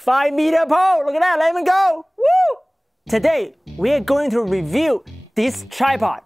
5 meter pole. Look at that, let me go. Woo! Today, we are going to review this tripod.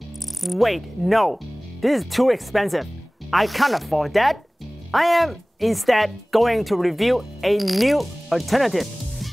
Wait, no, this is too expensive. I can't afford that. I am instead going to review a new alternative,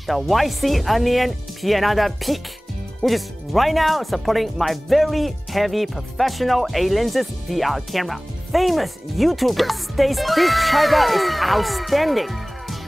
the YC Onion Pineta Peak, which is right now supporting my very heavy professional A-lenses VR camera. Famous YouTuber states this tripod is outstanding.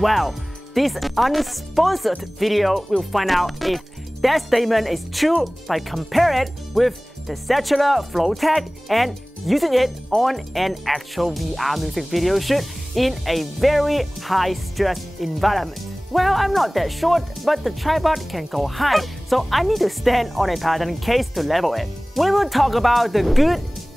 Well, this unsponsored video will find out if that statement is true by comparing it with the Sachtler Flowtech and using it on an actual VR music video shoot in a very high stress environment. Well, I'm not that short, but the tripod can go high, so I need to stand on a pattern case to level it. We will talk about the good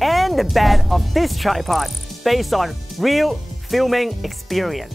and the bad of this tripod based on real filming experience.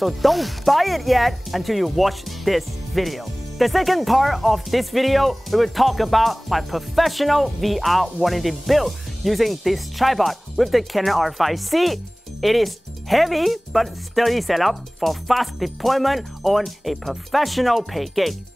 So don't buy it yet until you watch this video. The second part of this video, we will talk about my professional VR 180 build using this tripod with the Canon R5C. It is heavy but sturdy setup for fast deployment on a professional pay gig.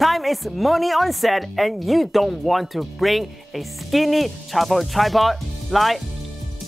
Time is money on set and you don't want to bring a skinny travel tripod like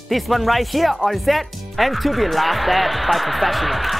this one right here on set and to be laughed at by professionals.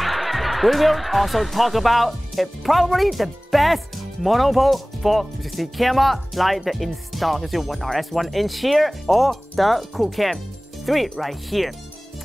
We will also talk about probably the best monopole for 360 camera like the Insta360 RS 1 inch here or the QooCam 3 right here.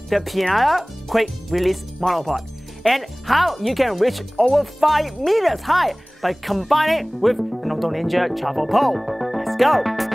The Pineta quick release monopod and how you can reach over 5 meters high by combining it with the Nodal Ninja travel pole. Let's go!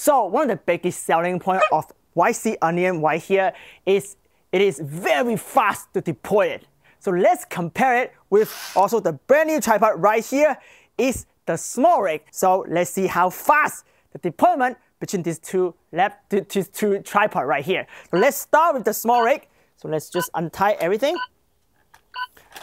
So one of the biggest selling point of YC Onion right here is it is very fast to deploy it. So let's compare it with also the brand new tripod right here is the small rig. So let's see how fast the deployment between these two left these two tripod right here. So let's start with the small rig. So let's just untie everything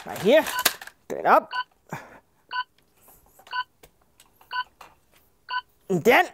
right here. Get it up. And then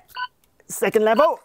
second level.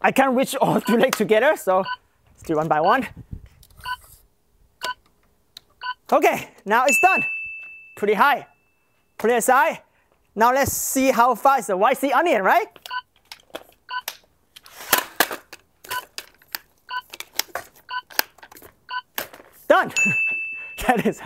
I can't reach all two legs together, so let's do one by one. Okay, now it's done. Pretty high. Put it aside. Now let's see how far is the YC onion, right? Done. that is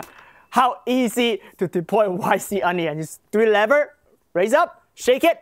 how easy to deploy YC onion. Just three lever, raise up, shake it,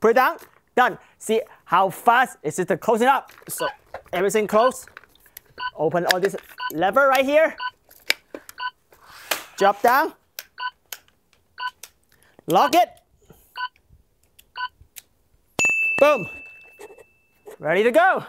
put it down, done. See how fast is it closing up? So everything close. Open all this lever right here. Drop down. Lock it. Boom. Ready to go.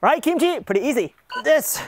Right, kimchi? Pretty easy. This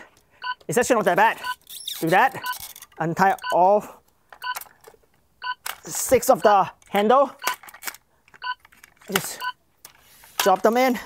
is actually not that bad. Do that. Untie all six of the handle. Just drop them in.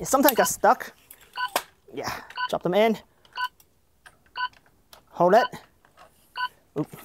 It sometimes got stuck. Yeah, drop them in. Hold it. Oops.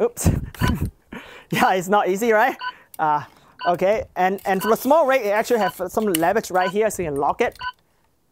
Oops. yeah, it's not easy, right? Uh, okay, and, and for the SmallRig, it actually have some leverage right here so you can lock it.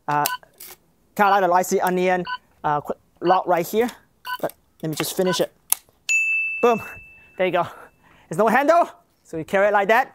Uh, kind of like the YC onion uh, lock right here. But let me just finish it. Boom. There you go. There's no handle, so you carry it like that.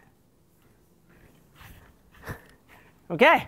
Okay.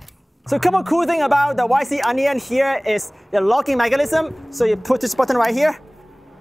So a couple cool thing about the YC Onion here is the locking mechanism. So you put this button right here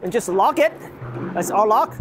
and just lock it. It's all locked.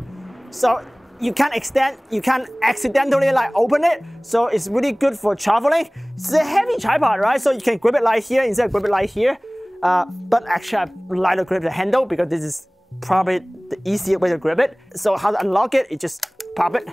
So you can't extend, you can't accidentally like open it. So it's really good for traveling. It's a heavy tripod, right? So you can grip it like here instead of grip it like here. Uh, but actually I to grip the handle because this is probably the easier way to grab it. So how to unlock it, you just pop it.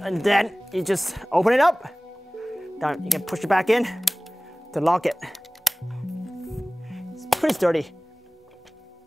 And then you just open it up. Then you can push it back in to lock it. It's pretty sturdy.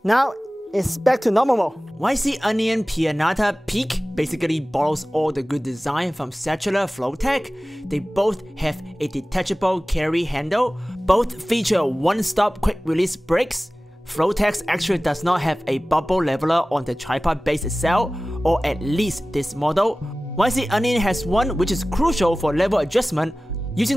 Now it's back to normal. YC Onion Pineta Peak basically borrows all the good design from Sachtler Flowtech. They both have a detachable carry handle, both feature one-stop quick release brakes. Flowtech actually does not have a bubble leveler on the tripod base itself, or at least this model. YC Onion has one which is crucial for level adjustment using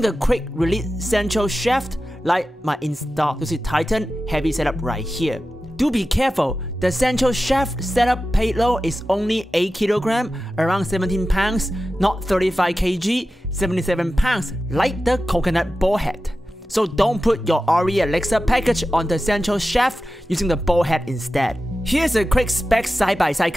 the quick release central shaft like my install Lucid Titan heavy setup right here. Do be careful, the central shaft setup payload is only 8 kg, around 17 pounds, not 35 kg, 77 pounds, like the coconut ball head. So don't put your ARRI Alexa package on the central shaft using the ball head instead. Here's a quick spec side-by-side -side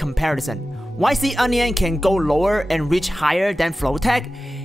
comparison. YC Onion can go lower and reach higher than Flowtech,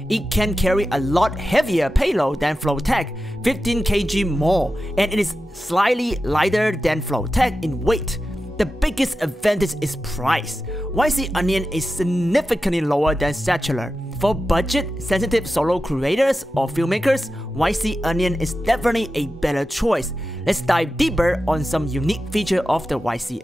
it can carry a lot heavier payload than Flowtech, 15 kg more, and it is slightly lighter than Flowtech in weight. The biggest advantage is price. YC Onion is significantly lower than Sachtler. For budget-sensitive solo creators or filmmakers, YC Onion is definitely a better choice. Let's dive deeper on some unique feature of the YC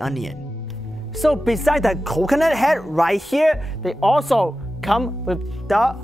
Onion. So besides the coconut head right here, they also come with the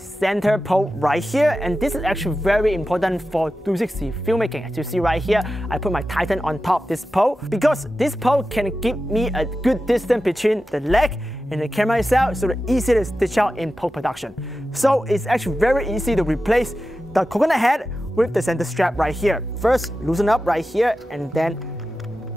center pole right here. And this is actually very important for 360 filmmaking. As you see right here I put my Titan on top this pole because this pole can give me a good distance between the leg and the camera itself so it's easy to stitch out in post-production so it's actually very easy to replace the coconut head with the center strap right here. First loosen up right here and then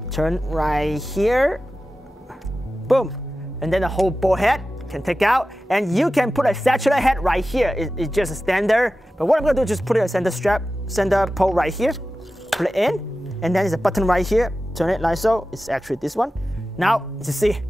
turn right here. Boom. And then the whole ball head can take out, and you can put a satchel head right here. It, it's just a standard. But what I'm gonna do is just put a center strap, center pole right here, put it in, and then there's a button right here. Turn it like so. It's actually this one. Now, as you see,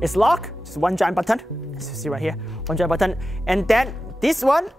it's locked. Just one giant button. As you see right here, one giant button. And then this one,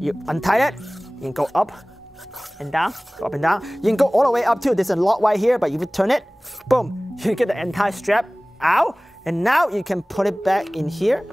you untie it. You can go up and down, go up and down. You can go all the way up too. There's a lock right here, but if you turn it, boom, you get the entire strap out. And now you can put it back in here.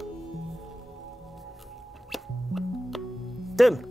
Boom.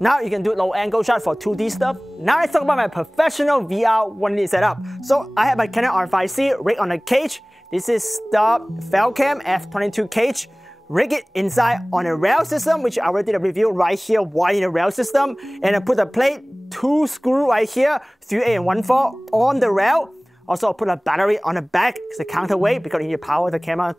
Now you can do low angle shot for 2D stuff. Now let's talk about my professional VR 1D setup. So I have my Canon R5C rig on a cage. This is the Falcam F22 cage. Rig it inside on a rail system, which I already did a review right here, why in a rail system. And I put the plate, two screw right here, 3A and 1.4 on the rail. Also, I'll put a battery on the back as a counterweight mm. because you need to power the camera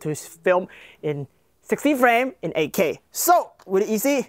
to film in 60 frame in 8K. So, really easy.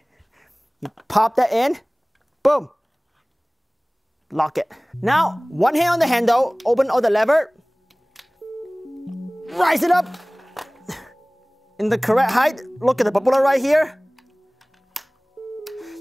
You pop that in, boom, lock it. Now, one hand on the handle, open all the lever, rise it up in the correct height. Look at the bubbler right here.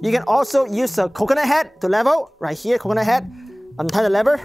You can also use a coconut head to level, right here, coconut head. Untie the lever,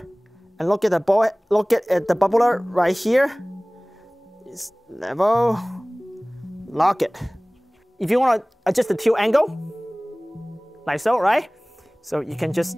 and look at the boy, look at, at the bubbler right here. It's level, lock it. If you want to adjust the tilt angle, like so, right? So you can just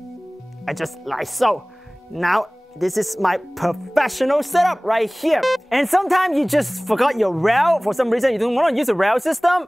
adjust like so. Now, this is my professional setup right here. And sometimes you just forgot your rail. For some reason, you don't want to use a rail system.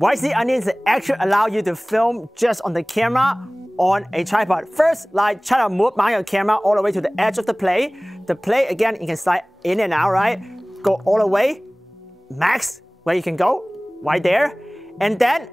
YC Onions actually allow you to film just on the camera on a tripod. First, like try to move my camera all the way to the edge of the plate. The plate, again, you can slide in and out, right? Go all the way, max, where you can go, right there. And then,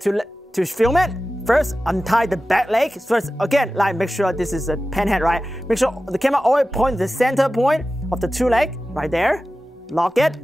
to, to film it, first untie the back leg. First, again, like make sure this is a pen head, right? Make sure the camera always points the center point of the two leg, right there. Lock it.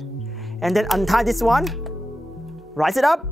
And then untie this one, rise it up.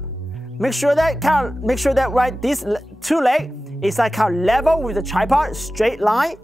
Make sure that kind of, make sure that right this two leg it's like how level with the tripod, straight line,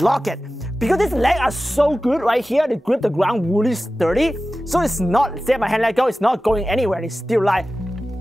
lock it. Because these legs are so good right here, they grip the ground really sturdy. So it's not, say my hand let go, it's not going anywhere. It's still like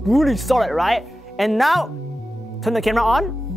really solid, right? And now, turn the camera on.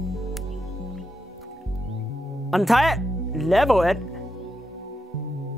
Untie it, level it.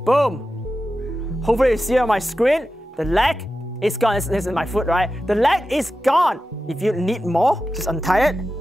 Boom. Hopefully you see on my screen, the leg is gone. This is my foot, right? The leg is gone. If you need more, just untie it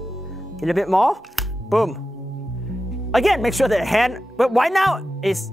a little bit more. Boom. Again, make sure the hand, but right now is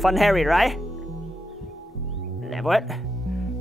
front heavy, right? Level it.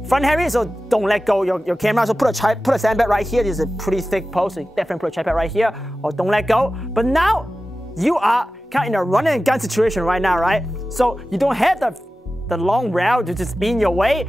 Front heavy, so don't let go your, your camera. So put a put a sandbag right here. This is a pretty thick post, so definitely put a tripod right here, or don't let go. But now you are kind of in a run and gun situation right now, right? So you don't have the, the long rail to just be in your way.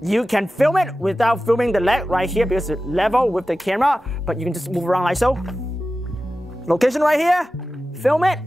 You can film it without filming the leg right here because it's level with the camera, but you can just move around like so. Location right here, film it,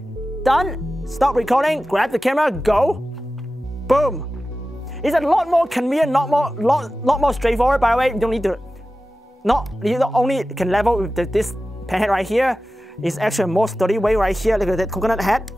done, stop recording, grab the camera, go, boom. It's a lot more convenient, not more, lot, lot more straightforward. By the way, you don't need to, not you don't only can level with the, this pen head right here. It's actually a more sturdy way right here. Look at that coconut head,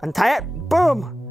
untie it, boom.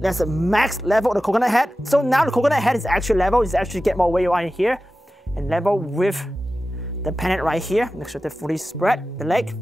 That's the max level of the coconut head. So now the coconut head is actually level. It's actually get more weight right here, and level with the pen head right here. Make sure they're fully spread the leg.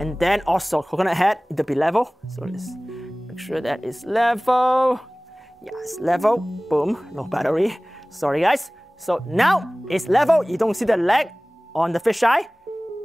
And then also coconut head, it'll be level. So let's make sure that is level. Yes, level, boom, no battery. Sorry guys. So now it's level, you don't see the leg on the fisheye,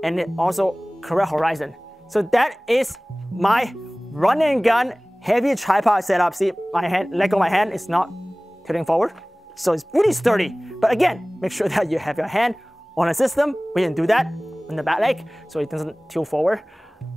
and it also correct horizon. So that is my run and gun heavy tripod setup. See, my hand, leg of my hand is not tilting forward. So it's really sturdy. But again, make sure that you have your hand on a system. We didn't do that on the back leg so it doesn't tilt forward.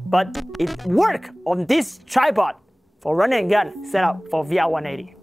But it worked on this tripod for running and gun setup for VR180.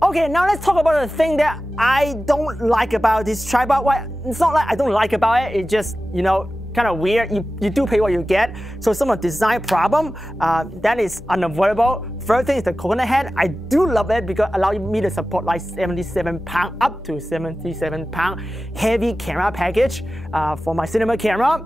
Okay, now let's talk about the thing that I don't like about this tripod. Well, it's not like I don't like about it, it just, you know, kind of weird. You, you do pay what you get. So some of design problem, uh, that is unavoidable. First thing is the coconut head. I do love it because allows me to support like 77 pound, up to 77 pound heavy camera package uh, for my cinema camera.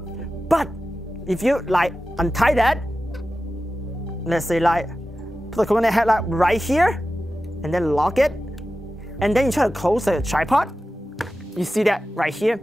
But if you like untie that, let's say like put the coconut head like right here, and then lock it, and then you try to close the tripod. You see that right here.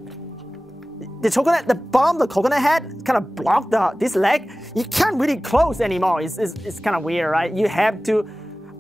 The coconut, the of the coconut head kind of blocked the, this leg. You can't really close anymore. It's, it's, it's kind of weird, right? You have to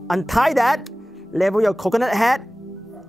untie that, level your coconut head,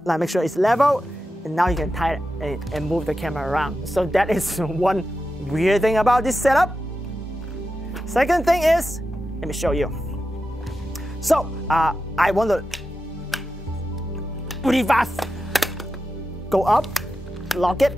like make sure it's level, and now you can tie it and, and move the camera around. So that is one weird thing about this setup. Second thing is, let me show you. So uh, I want to pretty fast go up, lock it.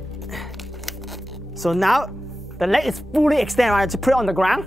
So now the leg is fully extended. Have to put it on the ground.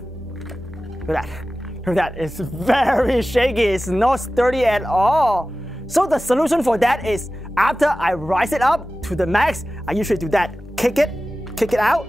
Look at that. Look at that. It's very shaky. It's not sturdy at all. So the solution for that is after I rise it up to the max, I usually do that. Kick it, kick it out,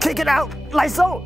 kick it out, like so.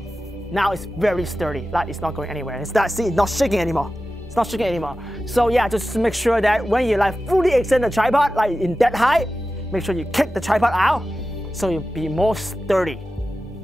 Now it's very sturdy, like it's not going anywhere. It's not, see, it's not shaking anymore. It's not shaking anymore. So yeah, just make sure that when you like fully extend the tripod, like in that height, make sure you kick the tripod out so you'll be more sturdy.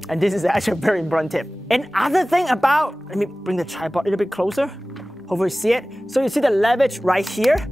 And this is actually a very important tip. And other thing about, let me bring the tripod a little bit closer. Hopefully you see it. So you see the leverage right here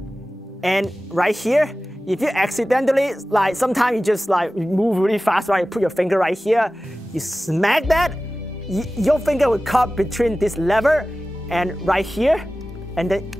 and right here. If you accidentally, like sometimes you just like move really fast, right? You put your finger right here, you smack that, your finger will cut between this lever and right here, and then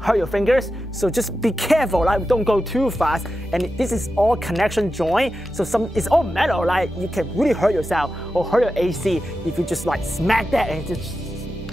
hurt your fingers. So just be careful, like don't go too fast. And this is all connection joint, so some it's all metal. Like you can really hurt yourself or hurt your AC if you just like smack that and just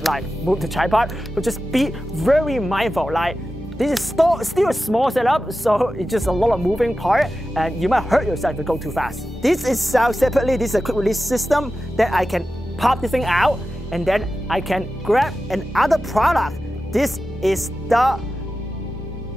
like move the tripod. But just be very mindful. Like this is still, still a small setup, so it's just a lot of moving part, and you might hurt yourself if you go too fast. This is sold separately. This is a quick release system that I can pop this thing out, and then I can grab another product. This is the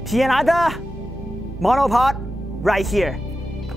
Pineta monopod right here.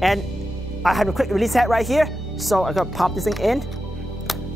And I have a quick release head right here, so I'm gonna pop this thing in.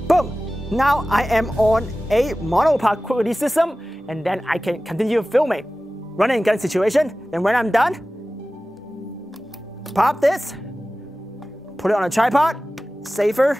Boom! Now I am on a monopod quick release system, and then I can continue filming run and gun situation. Then when I'm done, pop this, put it on a tripod, safer,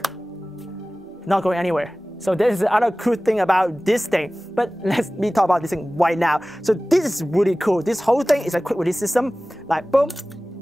not going anywhere. So this is the other cool thing about this thing. But let's me talk about this thing right now. So this is really cool. This whole thing is a quick release system. Like boom,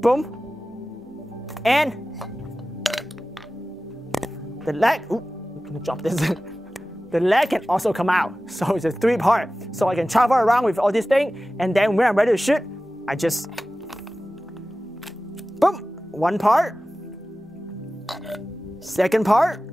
boom, and the leg. Ooh, I'm gonna drop this. the leg can also come out. So it's a three part. So I can travel around with all this thing, and then when I'm ready to shoot, I just boom, one part, second part,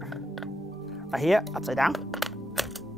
right here, upside down.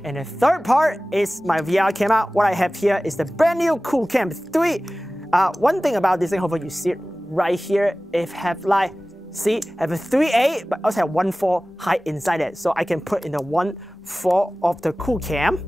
And the third part is my VR camera. What I have here is the brand new QooCam 3. Uh, one thing about this thing, hopefully you see it right here, it have like See, have a 3A, but also have 1.4 height inside it. So I can put in the 1.4 of the QooCam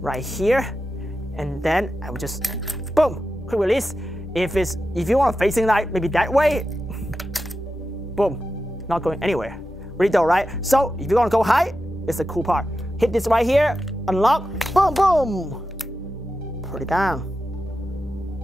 right here. And then I will just, boom, quick release. If it's if you want facing like maybe that way, boom, not going anywhere. Dope, right? So if you want to go high, it's the cool part. Hit this right here, unlock, boom, boom. Put it down.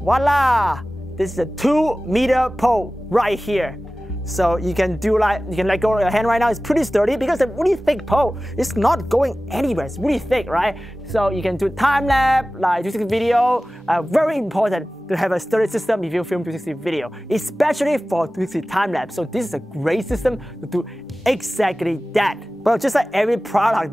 Voila! This is a two meter pole right here. So you can do like, you can let go of your hand right now. It's pretty sturdy because it's a really thick pole. It's not going anywhere. It's really thick, right? So you can do time lapse, like 360 video. Uh, very important to have a sturdy system if you film 360 video, especially for 360 time lapse. So this is a great system to do exactly that. But just like every product,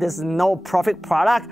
there's no perfect product.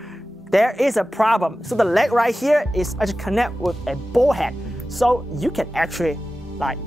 There is a problem. So the leg right here is actually connect with a ball head. So you can actually like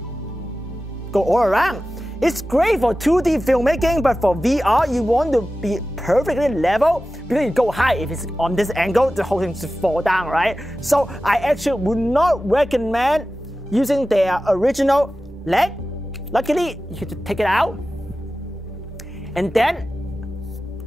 go all around. It's great for 2D filmmaking, but for VR, you want to be perfectly level because you go high. If it's on this angle, the whole thing just fall down, right? So I actually would not recommend using their original leg. Luckily, you can just take it out. And then,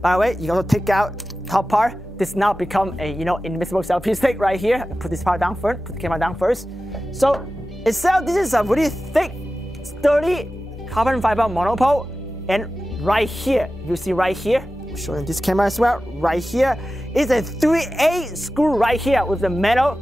by the way, you also take out top part. This now become a you know invisible selfie stick right here. Put this part down first, put the camera down first. So itself, this is a really thick sturdy carbon fiber monopole. And right here, you see right here, showing this camera as well, right here is a 3A screw right here with the metal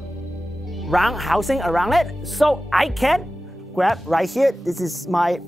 round housing around it. So I can grab right here, this is my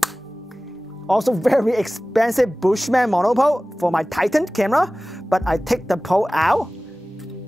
also very expensive Bushman monopole for my Titan camera, but I take the pole out.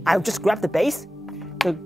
I'll just grab the base. The,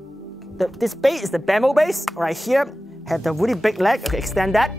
the, this base is the bamboo base right here. Have the really big leg, okay, extend that.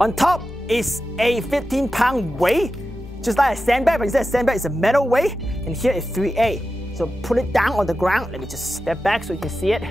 On top is a 15 pound weight, just like a sandbag, but instead of sandbag, it's a metal weight, and here is 3A. So put it down on the ground. Let me just step back so you can see it.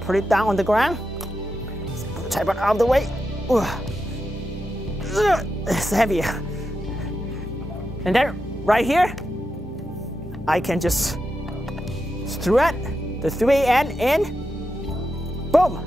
Put it down on the ground. put the tripod out of the way. It's heavy. And then right here, I can just thread the 3N in. Boom.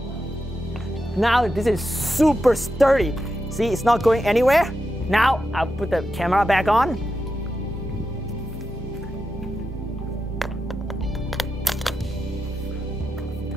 Now this is super sturdy. See, it's not going anywhere. Now I'll put the camera back on.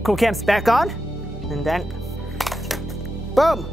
QooCam's back on. And then, boom.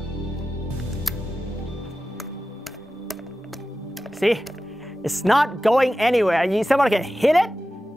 See, it's not going anywhere. Someone can hit it,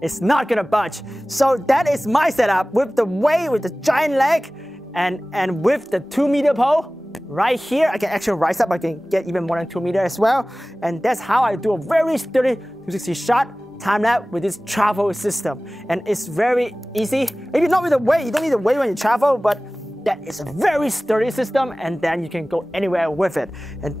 it's not gonna budge. So that is my setup with the weight, with the giant leg, and, and with the two meter pole right here, I can actually rise up, I can get even more than two meter as well. And that's how I do a very sturdy 360 shot time lapse with this travel system. And it's very easy. Maybe not with the weight, you don't need the weight when you travel, but that is a very sturdy system and then you can go anywhere with it. And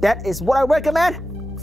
that is what I recommend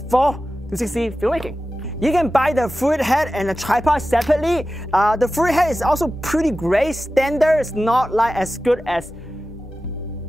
for 360 filmmaking. You can buy the fluid head and the tripod separately. Uh, the fluid head is also pretty great. Standard is not like as good as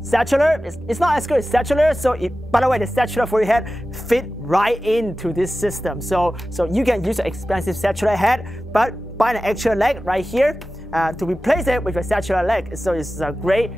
Sachtler, it's, it's not as good as Sachtler, so it, by the way, the Sachtler for your head fit right into this system. So, so you can use an expensive Sachtler head, but buy an extra leg right here uh, to replace it with a Sachtler leg. So it's a great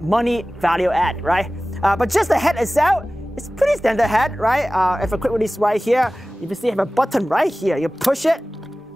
money value add, right? Uh, but just the head itself, it's pretty standard head, right? Uh, if a quick release right here, if you see I have a button right here, you push it,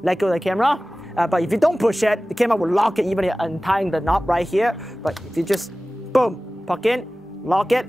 let go of the camera. Uh, but if you don't push it, the camera will lock it even you untying the knob right here. But if you just boom, pocket, lock it.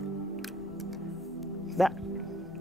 That.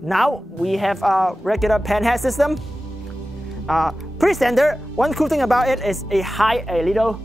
Now we have a regular pen head system. Uh, pretty standard. One cool thing about it is a high, a little.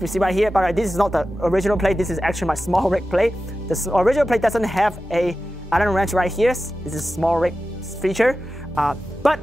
You see right here, but this is not the original plate. This is actually my small rig plate. The original plate doesn't have a Allen wrench right here. This is small rig feature. Uh, but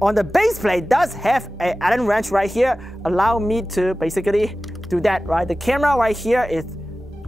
on the base plate does have a Allen wrench right here. Allow me to basically do that, right? The camera right here is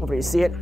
over you see it,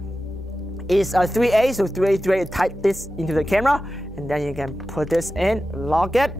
is a 3A, so 3A, 3A, type this into the camera, and then you can put this in, lock it,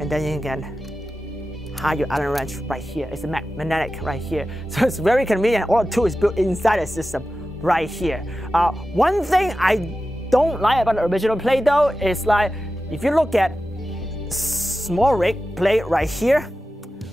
and then you can hide your Allen wrench right here. It's a magnetic right here. So it's very convenient. All the tools built inside the system right here. Uh, one thing I don't like about the original plate though is like, if you look at small rig plate right here,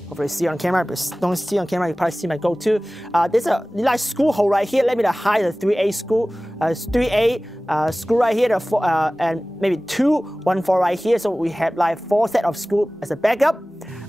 Hopefully you see on camera, but don't see on camera, you probably see my go-to. Uh, there's a like screw hole right here. Let me hide the 3A screw, uh, 3A uh, screw right here, four, uh, and maybe two, one four right here. So we have like four set of screw as a backup.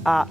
Uh,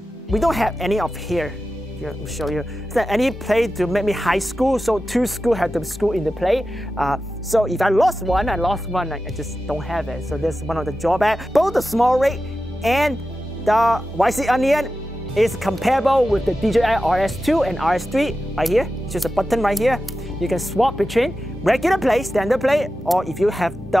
we don't have any of here. Here, I'll show you. So any plate to make me high screw, so two screw have to screw in the plate. Uh, so if I lost one, I lost one, I just don't have it. So that's one of the drawback. Both the small rig and the YC Onion is comparable with the DJI RS2 and RS3 right here. It's Just a button right here. You can swap between regular play, standard play, or if you have the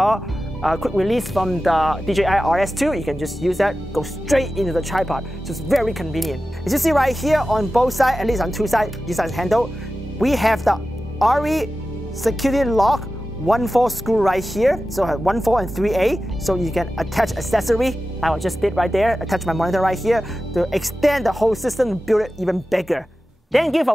uh, quick release from the DJI RS2, you can just use that, go straight into the tripod. So it's very convenient. As you see right here on both sides, at least on two sides, this side's handle, we have the RE security lock 1-4 screw right here. So I have 1-4 and 3A. So you can attach accessory. I will just did right there, attach my monitor right here to extend the whole system and build it even bigger. Thank you for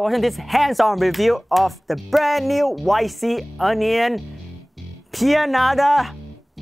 watching this hands-on review of the brand new YC Onion Pineta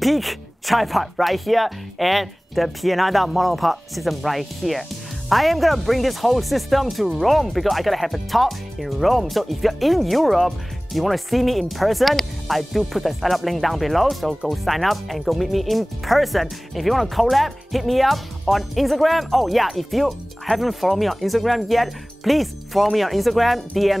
Peak tripod right here and the Pianada monopod system right here. I am gonna bring this whole system to Rome because I gotta have a talk in Rome. So if you're in Europe, you wanna see me in person, I do put the sign up link down below. So go sign up and go meet me in person. If you wanna collab, hit me up on Instagram. Oh yeah, if you haven't followed me on Instagram yet, please follow me on Instagram, DM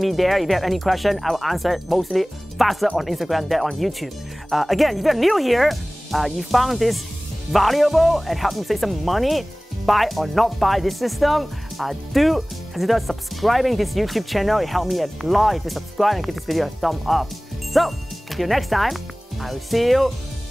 me there. If you have any question, I will answer it mostly faster on Instagram than on YouTube. Uh, again, if you're new here, uh, you found this valuable and help me save some money, buy or not buy this system, uh, do consider subscribing this YouTube channel. It helped me a lot if you subscribe and give this video a thumb up. So, until next time, I will see you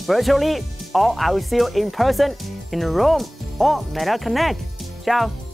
virtually or I will see you in person in Rome or Meta Connect. Ciao!